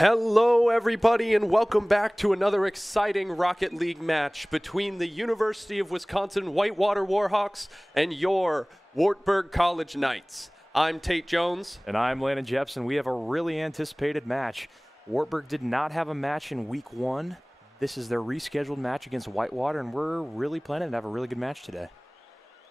Hello, everybody, and welcome back to another exciting Rocket League match between the University of Wisconsin Whitewater Warhawks and your Wartburg College Knights. I'm Tate Jones. And I'm Landon Jepson. We have a really anticipated match. Wartburg did not have a match in week one. This is their rescheduled match against Whitewater, and we're really planning to have a really good match today.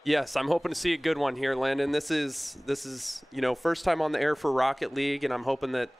Yes, I'm hoping to see a good one here, Landon. This is this is you know first time on the air for Rocket League, and I'm hoping that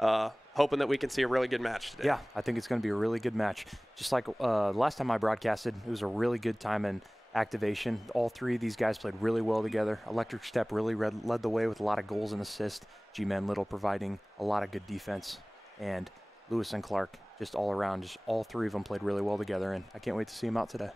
uh, hoping that we can see a really good match today. Yeah, I think it's going to be a really good match. Just like uh, last time I broadcasted, it was a really good time in activation. All three of these guys played really well together. Electric Step really read, led the way with a lot of goals and assists. G-Man Little providing a lot of good defense. And Lewis and Clark just all around, just all three of them played really well together, and I can't wait to see them out today.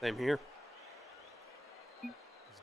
Same here. This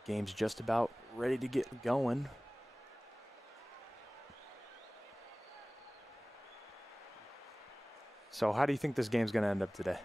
game's just about ready to get going. So, how do you think this game's going to end up today?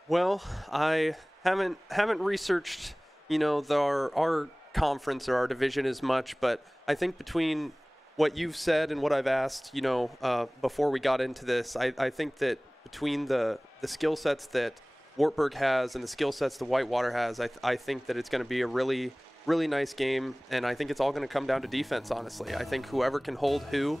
Well, I haven't haven't researched, you know, the, our our conference or our division as much, but I think between what you've said and what I've asked, you know, uh, before we got into this, I, I think that between the the skill sets that Wartburg has and the skill sets that Whitewater has, I, th- I think that it's going to be a really really nice game, and I think it's all going to come down to defense. Honestly, I think whoever can hold who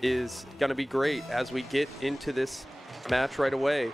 is going to be great as we get into this match right away.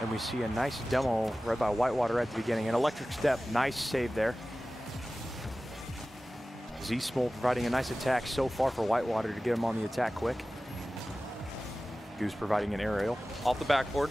And we see a nice demo right by Whitewater at the beginning. An electric step, nice save there. Z Smol providing a nice attack so far for Whitewater to get him on the attack quick. Goose providing an aerial. Off the backboard.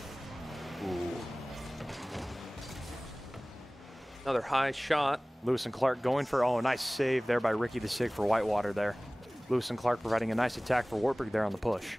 Ooh. Another high shot. Lewis and Clark going for, oh, a nice save there by Ricky the Sig for Whitewater there. Lewis and Clark providing a nice attack for Wartburg there on the push.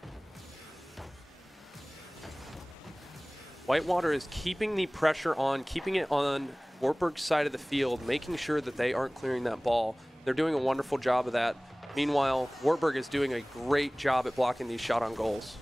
Whitewater is keeping the pressure on, keeping it on Wartburg's side of the field, making sure that they aren't clearing that ball. They're doing a wonderful job of that. Meanwhile, Wartburg is doing a great job at blocking these shot on goals.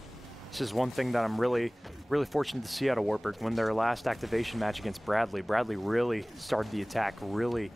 This is one thing that I'm really, really fortunate to see out of Wartburg. When their last activation match against Bradley, Bradley really started the attack really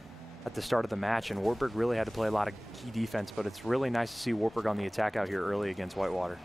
at the start of the match, and Wartburg really had to play a lot of key defense, but it's really nice to see Wartburg on the attack out here early against Whitewater.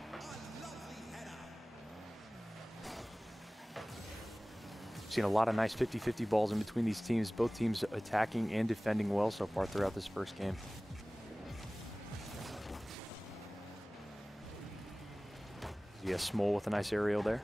Seen a lot of nice 50-50 balls in between these teams, both teams attacking and defending well so far throughout this first game. Yeah, Small with a nice aerial there.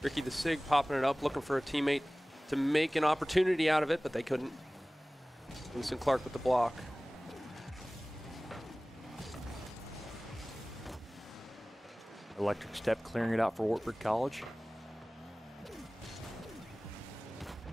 Ricky the Sig popping it up, looking for a teammate to make an opportunity out of it, but they couldn't. Winston Clark with the block. Electric Step clearing it out for Wartburg College.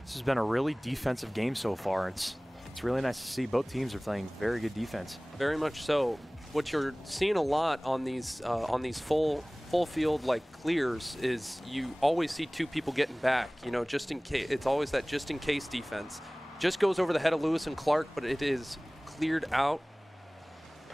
This has been a really defensive game so far. It's it's really nice to see both teams are playing very good defense. Very much so. What you're seeing a lot on these uh, on these full full field like clears is you always see two people getting back. You know, just in case. It's always that just in case defense. Just goes over the head of Lewis and Clark, but it is cleared out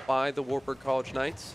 by the Wartburg College Knights.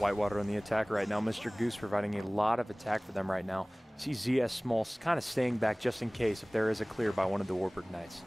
Whitewater on the attack right now. Mr. Goose providing a lot of attack for them right now. See ZS Small kind of staying back just in case if there is a clear by one of the Wartburg Knights.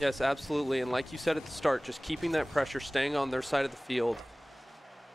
Yes, absolutely. And like you said at the start, just keeping that pressure, staying on their side of the field.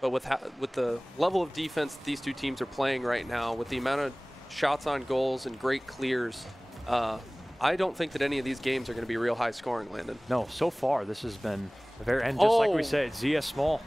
But with ha- with the level of defense that these two teams are playing right now, with the amount of shots on goals and great clears, uh, I don't think that any of these games are going to be real high scoring, Landon. No, so far this has been very and just like we Oh. said, ZS Small,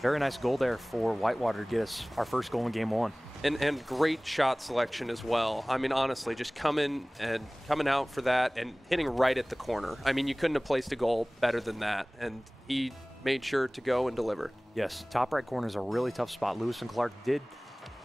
very nice goal there for Whitewater to get us our first goal in game one. And, and great shot selection as well. I mean, honestly, just coming and coming out for that and hitting right at the corner. I mean, you couldn't have placed a goal better than that. And he made sure to go and deliver. Yes, top right corner is a really tough spot. Lewis and Clark did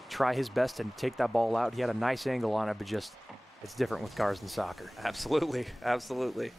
try his best and take that ball out. He had a nice angle on it, but just it's different with cars than soccer. Absolutely, absolutely.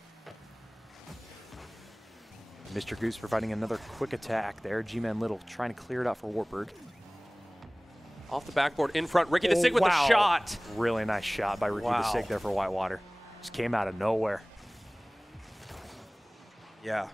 Mr. Goose providing another quick attack there. G-Man Little trying to clear it out for Wartburg. Off the backboard in front, Ricky the Oh, Sig with wow. the shot. Really nice shot by Ricky Wow. the Sig there for Whitewater. Just came out of nowhere. Yeah.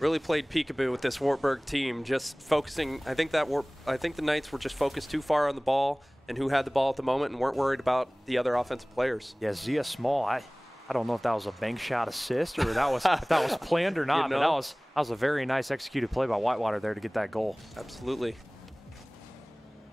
Really played peekaboo with this Wartburg team, just focusing. I think that Warp, I think the Knights were just focused too far on the ball and who had the ball at the moment and weren't worried about the other offensive players. Yeah, Zia Small, I, I don't know if that was a bank shot assist or that was if that was planned or not, but that was that was a very nice executed play by Whitewater there to get that goal. Absolutely.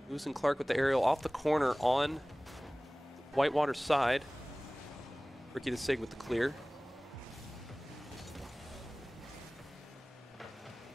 Lewis and Clark with the aerial off the corner on Whitewater's side. Ricky the Sig with the clear.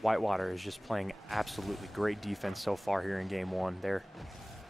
Whitewater is just playing absolutely great defense so far here in game one. There,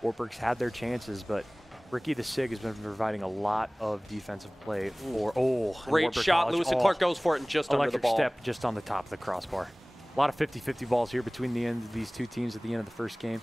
Wartburg's had their chances, but Ricky the Sig has been providing a lot of defensive play for. Oh, Great shot. College, Lewis and Clark goes for it and just under the electric ball. step just on the top of the crossbar. A lot of 50-50 balls here between the end of these two teams at the end of the first game.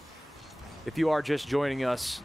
If you are just joining us,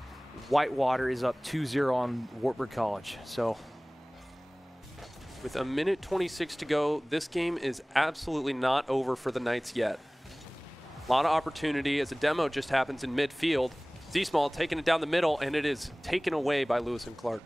Whitewater is up 2-0 on Wartburg College. So With a minute 26 to go, this game is absolutely not over for the Knights yet. A lot of opportunity as a demo just happens in midfield. Z-Small taking it down the middle, and it is taken away by Lewis and Clark.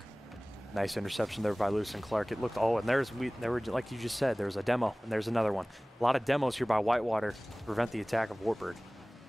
Nice interception there by Lewis and Clark. It looked oh, and there's we there were like you just said, there's a demo and there's another one. A lot of demos here by Whitewater to prevent the attack of Wartburg.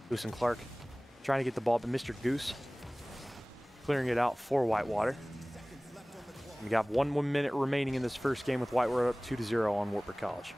Lewis and Clark trying to get the ball, but Mr. Goose clearing it out for Whitewater. We got one more minute remaining in this first game with Whitewater up two to zero on Wartburg College.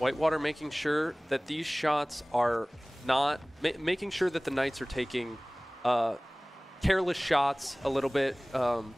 Whitewater making sure that these shots are not ma- making sure that the Knights are taking uh, careless shots a little bit, um,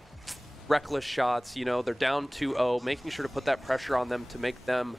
reckless shots. You know, they're down 2-0, making sure to put that pressure on them to make them,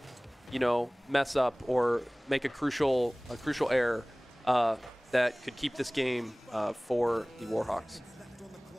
you know, mess up or make a crucial a crucial error uh, that could keep this game uh, for the Warhawks.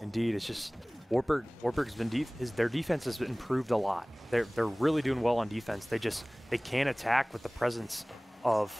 Indeed, it's just Wartburg. Wartburg's been def- his their defense has improved a lot. They're they're really doing well on defense. They just they can't attack with the presence of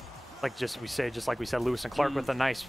like just we say just like we said Lewis and Clark with a nice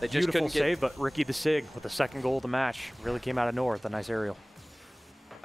They just beautiful save, but Ricky the Sig with the second goal of the match really came out of nowhere with a nice aerial.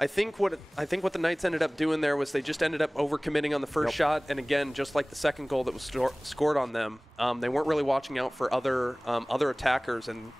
I think what I think what the Knights ended up doing there was they just ended up overcommitting on the first Yep. shot, and again, just like the second goal that was scored on them, um, they weren't really watching out for other um, other attackers, and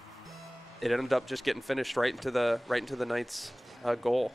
it ended up just getting finished right into the right into the Knights' uh, goal.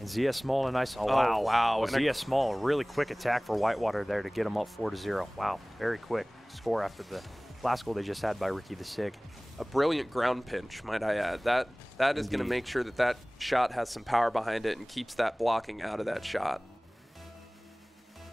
And Zia Small and a nice oh, Oh, wow wow. And a- Zia Small a really quick attack for Whitewater there to get them up four to zero. Wow, very quick score after the last goal they just had by Ricky the Sig. A brilliant ground pinch, might I add. That that is going to make sure that that shot has some power behind it and keeps that blocking out of that shot.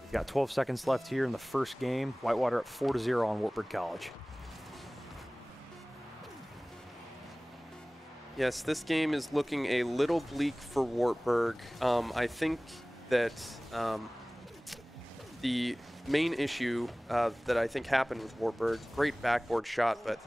We've got 12 seconds left here in the first game. Whitewater up 4 to 0 on Wartburg College. Yes, this game is looking a little bleak for Wartburg. Um, I think that um, the main issue uh, that I think happened with Wartburg, great backboard shot, but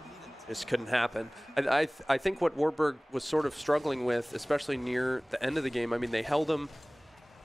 just couldn't happen. I, I, th- I think what Wartburg was sort of struggling with, especially near the end of the game, I mean, they held them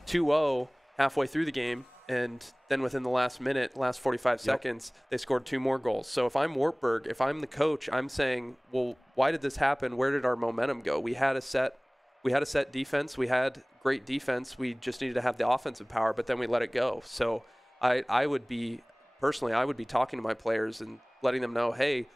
2-0 halfway through the game, and then within the last minute, last 45 seconds, they scored two more goals. So if I'm Wartburg, if I'm the coach, I'm saying, well, why did this happen? Where did our momentum go? We had a set, we had a set defense. We had great defense. We just needed to have the offensive power, but then we let it go. So I, I would be personally, I would be talking to my players and letting them know, hey,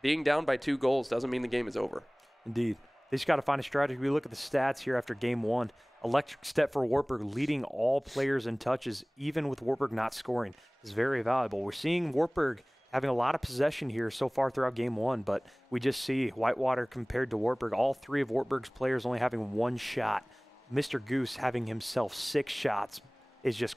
being down by two goals doesn't mean the game is over. Indeed. They just got to find a strategy. We look at the stats here after game one. Electric step for Wartburg, leading all players in touches, even with Wartburg not scoring, is very valuable. We're seeing Wartburg having a lot of possession here so far throughout game one, but we just see Whitewater compared to Wartburg, all three of Wartburg's players only having one shot. Mr. Goose having himself six shots is just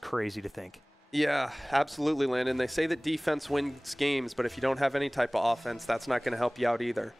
crazy to think. Yeah, absolutely, Landon. They say that defense wins games, but if you don't have any type of offense, that's not going to help you out either.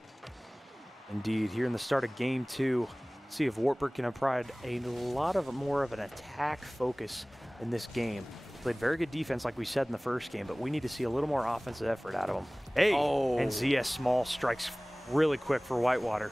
Indeed, here in the start of game two, see if Wartburg can provide a lot of more of an attack focus in this game. Played very good defense, like we said in the first game, but we need to see a little more offensive effort out of them. Hey, Oh. and ZS Small strikes really quick for Whitewater.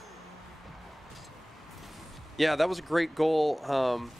Yeah, that was a great goal. Um,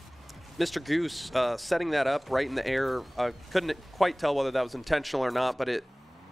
Mr. Goose uh, setting that up right in the air. Uh, couldn't quite tell whether that was intentional or not, but it,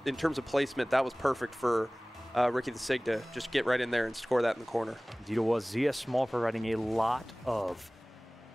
in terms of placement, that was perfect for uh, Ricky the Sig to just get right in there and score that in the corner. Indeed it was. Zia Small providing a lot of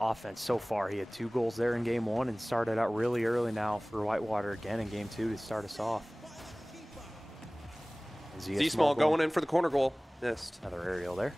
offense so far. He had two goals there in game one and started out really early now for Whitewater again in game two to start us off. Zia Small going in for the corner goal. Missed. Another aerial there.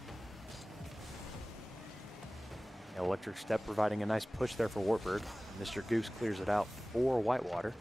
Electric Step providing a nice push there for Wartburg. Mr. Goose clears it out for Whitewater.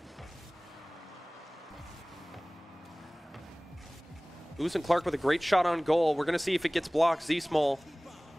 And Clark with a great shot on goal. We're going to see if it gets blocked. Z Small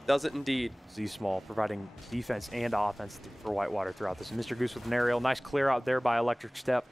does it indeed. Z Small providing defense and offense for Whitewater throughout this. Mr. Goose with an aerial. Nice clear out there by Electric Step.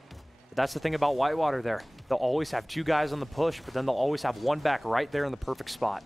But that's the thing about Whitewater there. They'll always have two guys on the push, but then they'll always have one back right there in the perfect spot.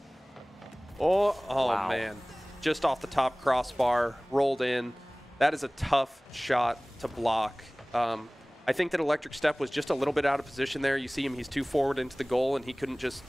Oh, oh Wow. man. Just off the top crossbar, rolled in. That is a tough shot to block. Um, I think that Electric Step was just a little bit out of position there. You see him, he's too forward into the goal, and he couldn't just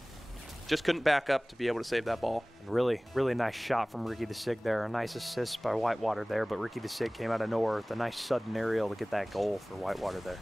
just couldn't back up to be able to save that ball. And really, really nice shot from Ricky the Sig there. A nice assist by Whitewater there, but Ricky the Sig came out of nowhere with a nice sudden aerial to get that goal for Whitewater there.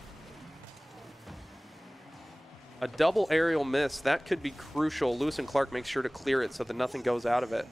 A double aerial miss, that could be crucial. Lewis and Clark make sure to clear it so that nothing goes out of it.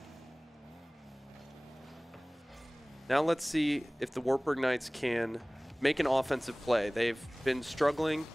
Now let's see if the Wartburg Knights can make an offensive play. They've been struggling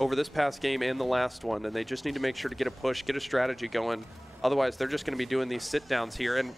over this past game and the last one, and they just need to make sure to get a push, get a strategy going. Otherwise, they're just going to be doing these sit downs here. And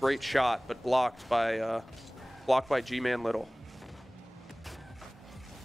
great shot, but blocked by uh, blocked by G-Man Little.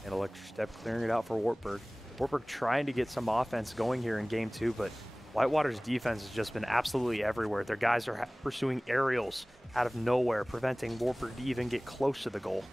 And Electric Step clearing it out for Wartburg. Wartburg trying to get some offense going here in game two, but Whitewater's defense has just been absolutely everywhere. Their guys are pursuing aerials out of nowhere, preventing Wartburg to even get close to the goal.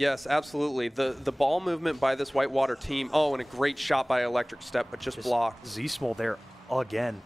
Yes, absolutely. The the ball movement by this Whitewater team. Oh, and a great shot by Electric Step, but just, Just blocked. Z-Small there again.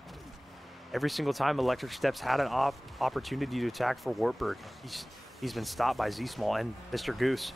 Every single time Electric Steps had an op- opportunity to attack for Wartburg, he's, he's been stopped by Z-Small and Mr. Goose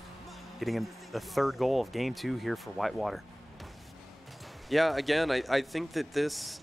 getting in the third goal of game two here for Whitewater. Yeah, again, I, I think that this,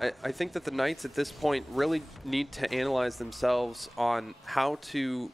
I, I think that the Knights at this point really need to analyze themselves on how to,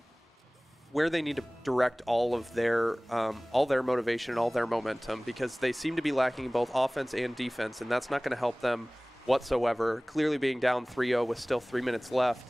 where they need to direct all of their, um, all their motivation and all their momentum because they seem to be lacking in both offense and defense, and that's not going to help them whatsoever. Clearly, being down 3-0 with still three minutes left,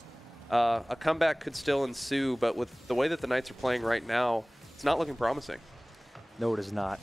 uh, a comeback could still ensue. But with the way that the Knights are playing right now, it's not looking promising. No, it is not.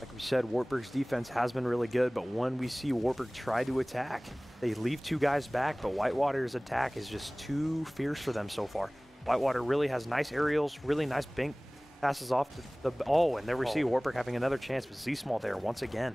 Like we said, Wartburg's defense has been really good, but when we see Wartburg try to attack, they leave two guys back, but Whitewater's attack is just too fierce for them so far. Whitewater really has nice aerials, really nice bank passes off the, the oh, and there we see Oh. Wartburg having another chance with Z-Small there once again.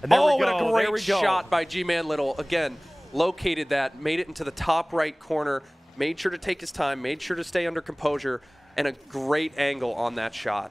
And there oh, we go. what a great there we go. shot by G-Man Little. Again, located that, made it into the top right corner, made sure to take his time, made sure to stay under composure, and a great angle on that shot.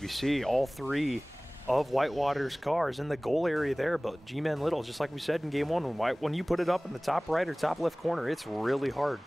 We see all three of Whitewater's cars in the goal area there, but G-Man Little, just like we said in game one, when, White, when you put it up in the top right or top left corner, it's really hard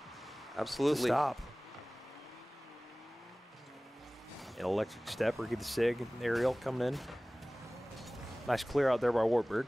Absolutely. stop. An electric step, Ricky the Sig, aerial coming in. Nice clear out there by Wartburg.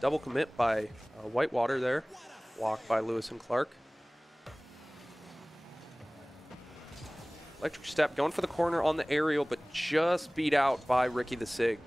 Double commit by uh, Whitewater there. Blocked by Lewis and Clark. Electric step going for the corner on the aerial, but just beat out by Ricky the Sig.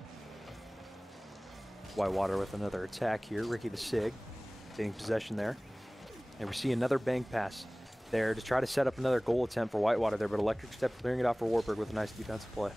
Whitewater with another attack here. Ricky the Sig taking possession there. And we see another bank pass there to try to set up another goal attempt for Whitewater there, but Electric Step clearing it off for Wartburg with a nice defensive play.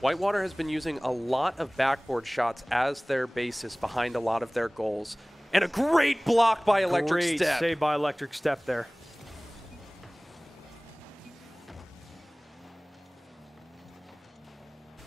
Whitewater has been using a lot of backboard shots as their basis behind a lot of their goals. And a great block by Electric Great Step. save by Electric Step there.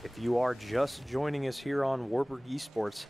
If you are just joining us here on Wartburg Esports,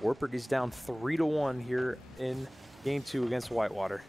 Wartburg is down three to one here in game two against Whitewater.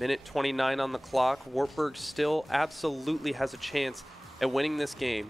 Minute 29 on the clock. Wartburg still absolutely has a chance at winning this game.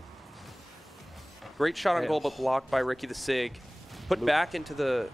Great shot on goal, but blocked by Ricky the Sig. Put Luke- back into the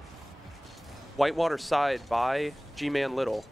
Whitewater side by G-Man Little.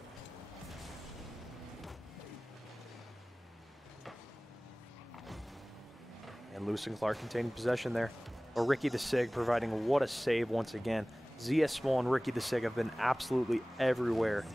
And Lewis and Clark containing possession there. Or Ricky the Sig providing what a save once again. Zia Small and Ricky the Sig have been absolutely everywhere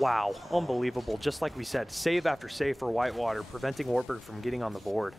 Wow, unbelievable. Just like we said, save after save for Whitewater, preventing Wartburg from getting on the board.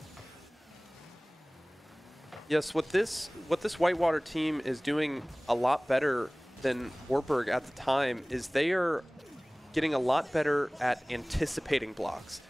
Yes, what this what this Whitewater team is doing a lot better than Wartburg at the time is they are getting a lot better at anticipating blocks.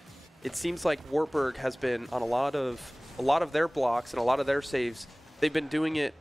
It seems like Wartburg has been on a lot of a lot of their blocks and a lot of their saves. They've been doing it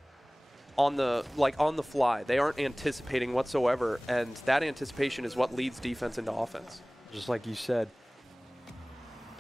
on the like on the fly. They aren't anticipating whatsoever, and that anticipation is what leads defense into offense. Just like you said,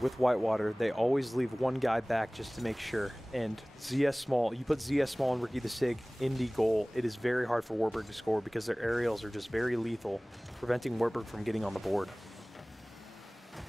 with Whitewater, they always leave one guy back just to make sure. And ZS Small, you put ZS Small and Ricky the Sig in the goal, it is very hard for Wartburg to score because their aerials are just very lethal, preventing Wartburg from getting on the board.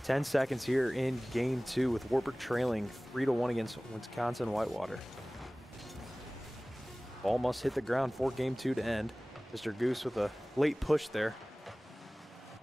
10 seconds here in game two with Wartburg trailing 3 to 1 against Wisconsin Whitewater. Ball must hit the ground for game two to end. Mr. Goose with a late push there.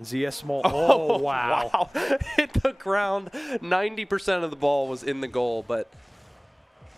ZS Small. Oh, wow. wow. Hit the ground. 90% of the ball was in the goal, but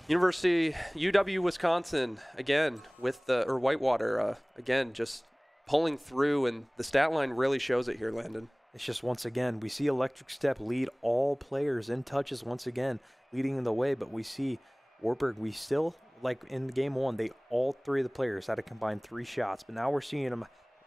University UW Wisconsin again with the or Whitewater uh, again just pulling through and the stat line really shows it here Landon. It's just once again we see Electric Step lead all players in touches once again leading in the way, but we see Wartburg we still like in game 1 they all three of the players had to combine 3 shots, but now we're seeing them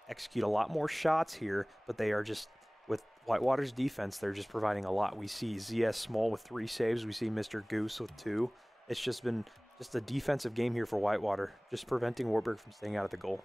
execute a lot more shots here, but they are just with Whitewater's defense, they're just providing a lot. We see ZS Small with three saves. We see Mr. Goose with two. It's just been just a defensive game here for Whitewater, just preventing Wartburg from staying out of the goal.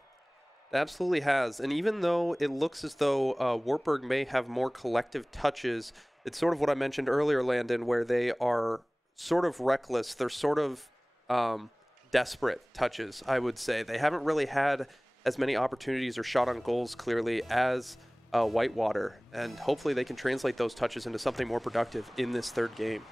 It absolutely has. And even though it looks as though uh, Wartburg may have more collective touches, it's sort of what I mentioned earlier, Landon, where they are sort of reckless. They're sort of um, desperate touches, I would say. They haven't really had as many opportunities or shot on goals clearly as uh, Whitewater, and hopefully they can translate those touches into something more productive in this third game.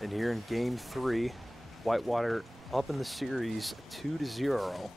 And here in game three, Whitewater up in the series 2 to 0.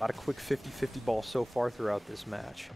Not a quick 50-50 ball so far throughout this match.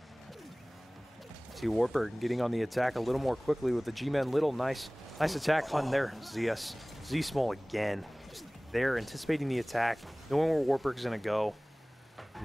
See Wartburg getting on the attack a little more quickly with the G-Man Little. Nice, nice attack on there. ZS Z Small again. Just there, anticipating the attack, knowing where Wartburg's going to go.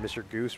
Mr. Goose,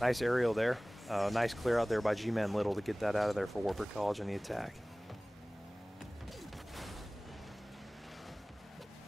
nice aerial there. Uh, nice clear out there by G-Man Little to get that out of there for Wartburg College on the attack.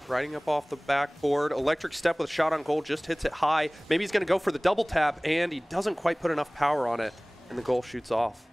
Riding up off the backboard. Electric step with a shot on goal, just hits it high. Maybe he's going to go for the double tap, and he doesn't quite put enough power on it, and the goal shoots off.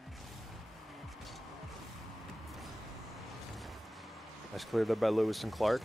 Nice clear there by Lewis and Clark.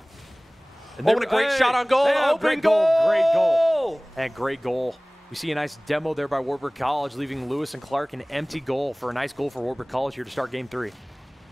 And oh, and a great hey, shot on goal. Open great goal. goal. Great goal. And great goal. We see a nice demo there by Wartburg College, leaving Lewis and Clark an empty goal for a nice goal for Wartburg College here to start game three.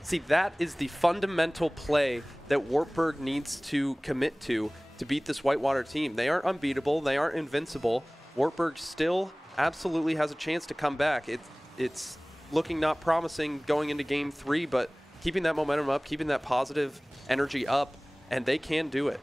See, that is the fundamental play that Wartburg needs to commit to to beat this Whitewater team. They aren't unbeatable. They aren't invincible. Wartburg still absolutely has a chance to come back. It, it's looking not promising going into game three, but keeping that momentum up, keeping that positive energy up, and they can do it.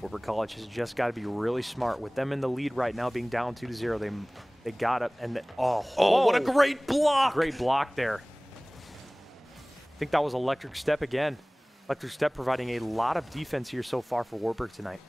Wartburg College has just got to be really smart with them in the lead right now, being down two to zero. They they got up and the, oh oh what a great block! Great block there. I think that was electric step again. Electric step providing a lot of defense here so far for Wartburg tonight.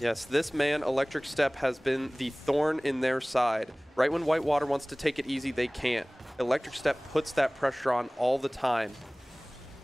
Yes, this man, Electric Step, has been the thorn in their side. Right when Whitewater wants to take it easy, they can't. Electric Step puts that pressure on all the time.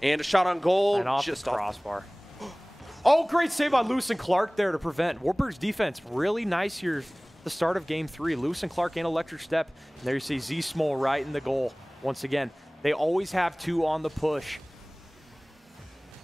And a shot on goal. And off just the crossbar. oh, great save by Lewis and Clark there to prevent. Wartburg's defense really nice here the start of game three. Lewis and Clark and Electric Step. And there you see Z Small right in the goal. Once again, they always have two on the push.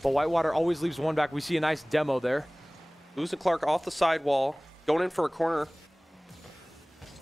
But Whitewater always leaves one back. We see a nice demo there. And Clark off the sidewall, going in for a corner.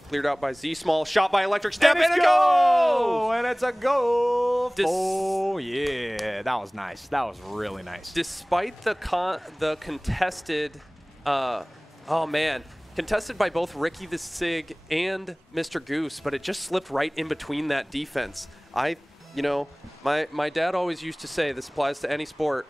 Cleared out by Z Small. Shot by Electric Step. And, and a goal! And it's a goal. Dis oh, yeah. That was nice. That was really nice. Despite the con the contested, uh, oh, man, contested by both Ricky the Sig and Mr. Goose, but it just slipped right in between that defense. I, you know, my, my dad always used to say, this applies to any sport,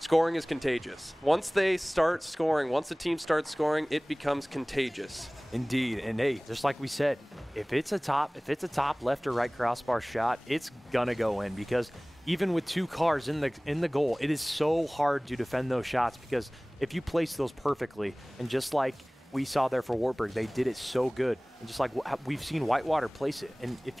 scoring is contagious. Once they start scoring, once the team starts scoring, it becomes contagious. Indeed, and hey, just like we said, if it's a top, if it's a top left or right crossbar shot, it's gonna go in because even with two cars in the in the goal, it is so hard to defend those shots because if you place those perfectly, and just like we saw there for Wartburg, they did it so good, and just like we've seen Whitewater place it, and if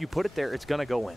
you put it there, it's gonna go in.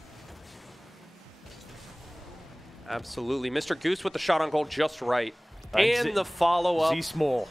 Absolutely. Mr. Goose with the shot on goal just right. Uh, and the follow up. Z Small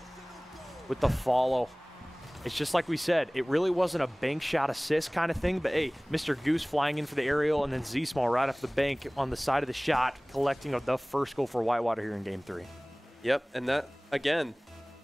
with the follow. It's just like we said, it really wasn't a bank shot assist kind of thing, but hey, Mr. Goose flying in for the aerial and then Z Small right off the bank on the side of the shot, collecting the first goal for Whitewater here in game three. Yep, and that again,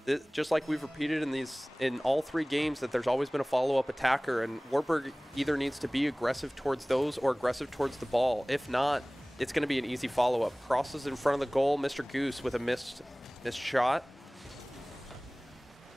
th- just like we've repeated in these in all three games, that there's always been a follow-up attacker, and Wartburg either needs to be aggressive towards those or aggressive towards the ball. If not, it's going to be an easy follow-up. Crosses in front of the goal, Mr. Goose with a missed missed shot.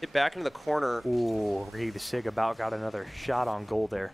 Hit back into the corner. Ooh, the Sig about got another shot on goal there.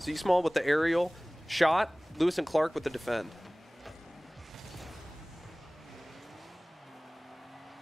Z Small with the aerial shot. Lewis and Clark with the defend.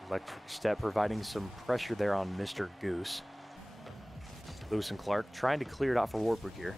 Electric Step providing some pressure there on Mr. Goose. Lewis and Clark trying to clear it out for Wartburg here.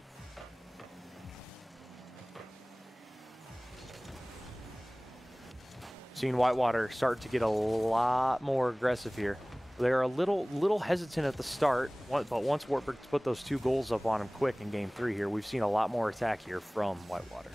Seeing Whitewater start to get a lot more aggressive here. They're a little little hesitant at the start, but once Wartburg put those two goals up on him quick in game three here, we've seen a lot more attack here from Whitewater.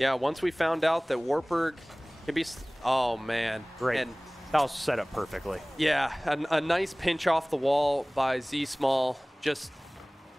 Yeah, once we found out that Wartburg can be. Oh man, Great. And That was set up perfectly. Yeah, a, a nice pinch off the wall by Z Small, just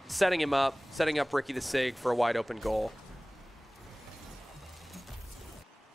setting him up, setting up Ricky the Sig for a wide open goal.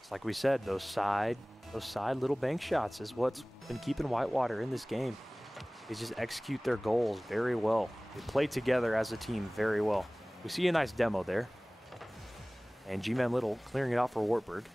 It's like we said, those side, those side little bank shots is what's been keeping Whitewater in this game. They just execute their goals very well. They play together as a team very well. We see a nice demo there. And G-Man Little clearing it out for Wartburg.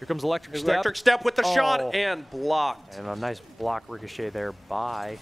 Here comes Electric Step. Electric step with the Oh. shot and blocked. And a nice block ricochet there by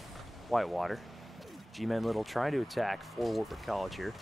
Whitewater. G-Man Little trying to attack for Wartburg College here.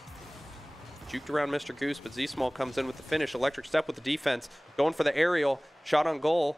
Juked around Mr. Goose, but Z Small comes in with the finish. Electric step with the defense, going for the aerial, shot on goal.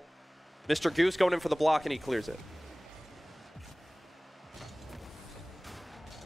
Mr. Goose going in for the block and he clears it.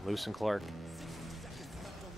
And Clark.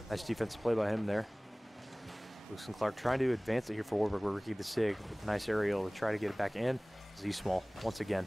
Nice defensive play by him there. And Clark trying to advance it here for Wartburg Ricky the Sig with a nice aerial to try to get it back in. Z Small once again.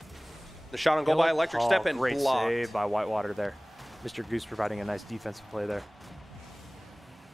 The shot on goal by Electric Oh, step and great blocked. save by Whitewater there. Mr. Goose providing a nice defensive play there.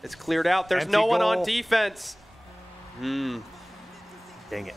It's cleared out. There's Empty no one on defense. Dang it.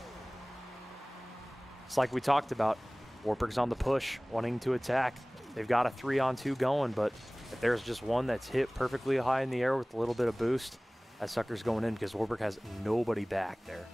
It's like we talked about. Wartburg's on the push, wanting to attack. They've got a three on two going, but if there's just one that's hit perfectly high in the air with a little bit of boost, that sucker's going in because Wartburg has nobody back there.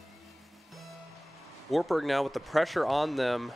Wartburg now with the pressure on them,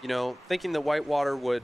you know, thinking the Whitewater would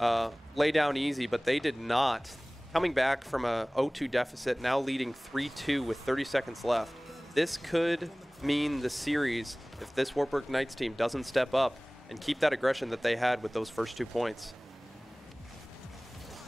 uh, lay down easy, but they did not. Coming back from a 0-2 deficit, now leading 3-2 with 30 seconds left. This could mean the series if this Wartburg Knights team doesn't step up and keep that aggression that they had with those first two points.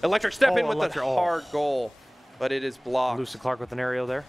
Electric step oh, in Oh, with a oh. hard goal, but it is blocked. And Clark with an aerial there.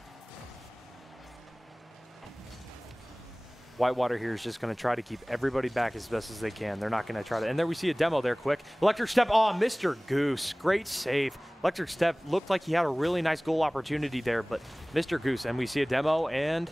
Whitewater here is just going to try to keep everybody back as best as they can. They're not going to try to. And there we see a demo there quick. Electric Step. Oh, Mr. Goose. Great save. Electric Step looked like he had a really nice goal opportunity there, but Mr. Goose. And we see a demo and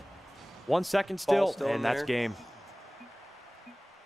one second still, still and that's there. game.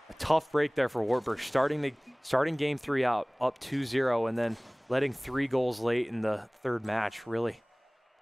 A tough break there for Wartburg, starting the starting game three out up 2-0, and then letting three goals late in the third match really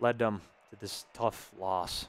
led them to this tough loss.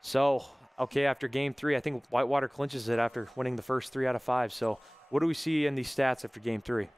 So, okay, after game three, I think Whitewater clinches it after winning the first three out of five. So, what do we see in these stats after game three?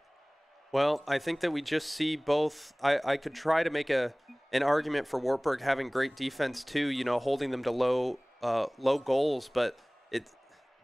Well, I think that we just see both. I, I could try to make a an argument for Wartburg having great defense too. You know, holding them to low uh, low goals, but it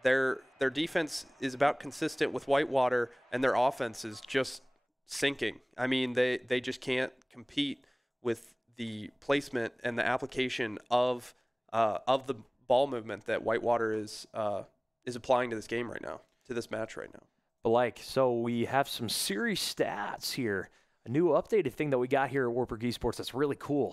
their their defense is about consistent with Whitewater, and their offense is just sinking. I mean, they they just can't compete with the placement and the application of uh, of the ball movement that Whitewater is uh, is applying to this game right now, to this match right now. But like, so we have some series stats here. A new updated thing that we got here at Wartburg Esports that's really cool.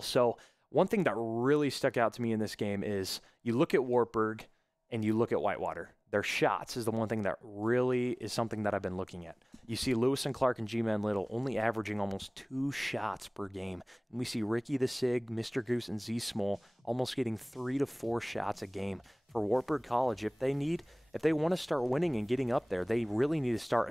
So one thing that really stuck out to me in this game is you look at Wartburg, and you look at Whitewater, their shots is the one thing that really is something that I've been looking at. You see Lewis and Clark and G-Man Little only averaging almost two shots per game. And we see Ricky the Sig, Mr. Goose, and Z Small almost getting three to four shots a game. For Wartburg College, if they need, if they want to start winning and getting up there, they really need to start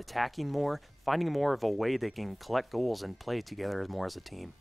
attacking more, finding more of a way they can collect goals and play together as more as a team.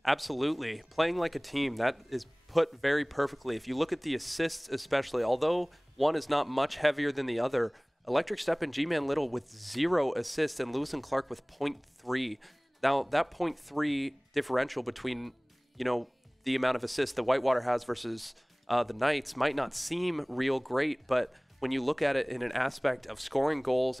Absolutely. Playing like a team, that is put very perfectly. If you look at the assists, especially, although one is not much heavier than the other, Electric Step and G Man Little with zero assists and Lewis and Clark with 0.3. Now, that 0.3 differential between, you know, the amount of assists that Whitewater has versus uh, the Knights might not seem real great, but when you look at it in an aspect of scoring goals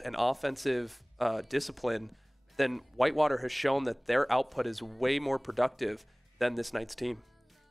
and offensive uh, discipline, then Whitewater has shown that their output is way more productive than this Knights team.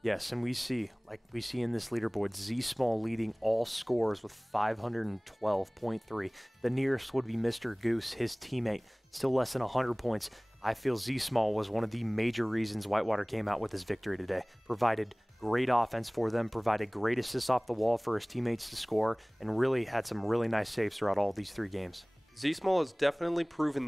Yes, and we see, like we see in this leaderboard, Z Small leading all scores with 512.3. The nearest would be Mr. Goose, his teammate, still less than 100 points. I feel Z Small was one of the major reasons Whitewater came out with his victory today. Provided great offense for them, provided great assists off the wall for his teammates to score, and really had some really nice saves throughout all these three games. Z Small has definitely proven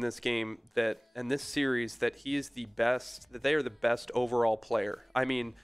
this game that and this series that he is the best that they are the best overall player. I mean,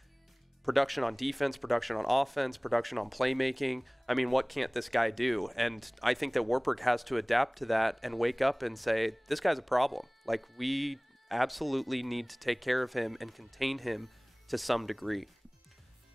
production on defense, production on offense, production on playmaking. I mean, what can't this guy do? And I think that Wartburg has to adapt to that and wake up and say, this guy's a problem. Like, we absolutely need to take care of him and contain him to some degree.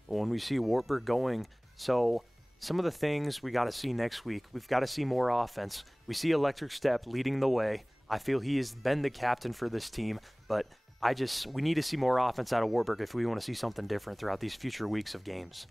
When we see Wartburg going, so some of the things we got to see next week, we've got to see more offense. We see Electric Step leading the way. I feel he has been the captain for this team, but I just we need to see more offense out of Wartburg if we want to see something different throughout these future weeks of games.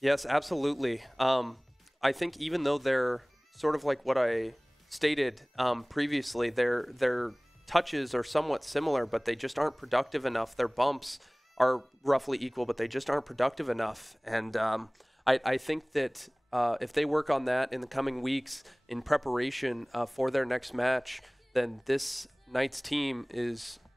Yes, absolutely. Um, I think even though they're sort of like what I stated um, previously, their their touches are somewhat similar, but they just aren't productive enough. Their bumps are roughly equal, but they just aren't productive enough. And um, I, I think that uh, if they work on that in the coming weeks in preparation uh, for their next match, then this Knights team is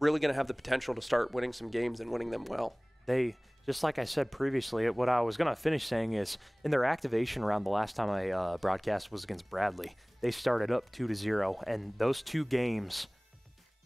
really going to have the potential to start winning some games and winning them well. They just like I said previously, what I was going to finish saying is in their activation round the last time I uh, broadcast was against Bradley. They started up two to zero, and those two games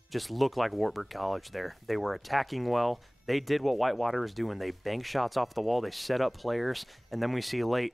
just look like Wartburg College. There, they were attacking well. They did what Whitewater is doing. They bank shots off the wall. They set up players, and then we see late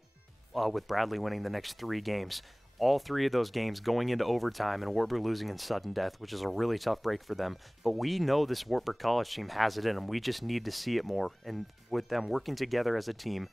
uh, with Bradley winning the next three games all three of those games going into overtime and Wartburg losing in sudden death, which is a really tough break for them. But we know this Wartburg College team has it in them. We just need to see it more. And with them working together as a team,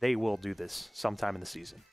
they will do this sometime in the season.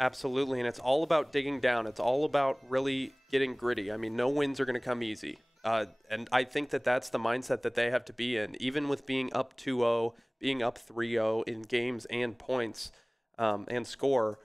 Absolutely. And it's all about digging down. It's all about really getting gritty. I mean, no wins are going to come easy. Uh, and I think that that's the mindset that they have to be in, even with being up 2 0, being up 3 0 in games and points um, and score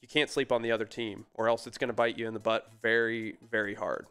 you can't sleep on the other team, or else it's going to bite you in the butt very, very hard.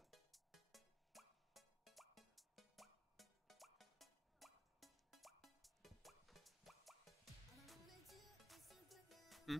Hmm?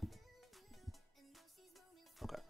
Okay.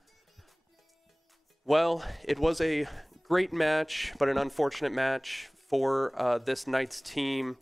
Well, it was a great match, but an unfortunate match for uh, this Knights team.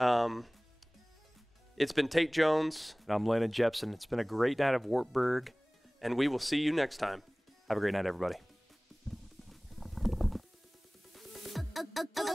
Um, it's been Tate Jones. And I'm Landon Jepson. It's been a great night of Wartburg and we will see you next time. Have a great night, everybody. I don't wanna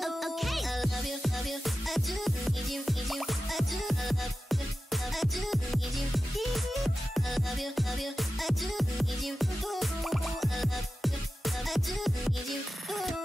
do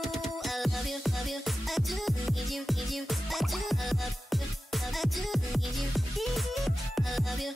is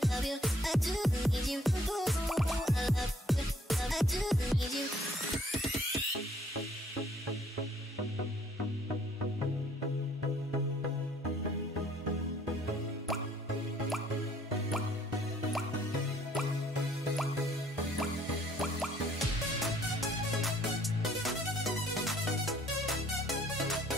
to put my arms around you.